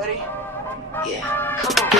Ready? Yeah. Come on.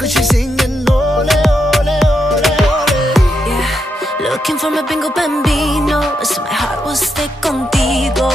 Flamenco, she's singing. Yeah. Looking for my bingo bambino. So my heart will stay contigo.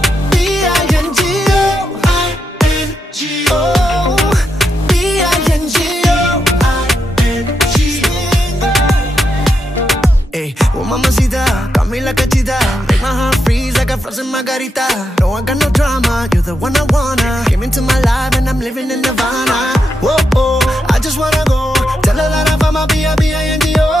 Oh mamacita, got me like a cheetah Make my heart freeze like a frozen margarita No, I got no drama, you're the one I wanna Came into my life and I'm living in nirvana Whoa, oh, I just wanna go Tell her that I found my B-I-B-I-N-G-O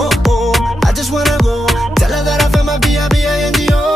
Oh, oh, I just wanna go Tell her that I found my B-I-B-I-N-G-O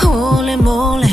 Holy moly,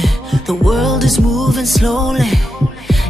the world is moving slowly.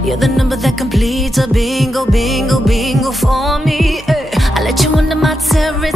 You're the number that completes a bingo, bingo, bingo for me. eh. I let you into my territory.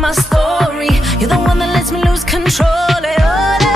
My story. You're the one that lets me lose control. eh, ole,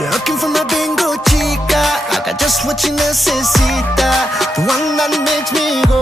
ole. Looking for my bingo chica I got just what you necesita The one that makes me go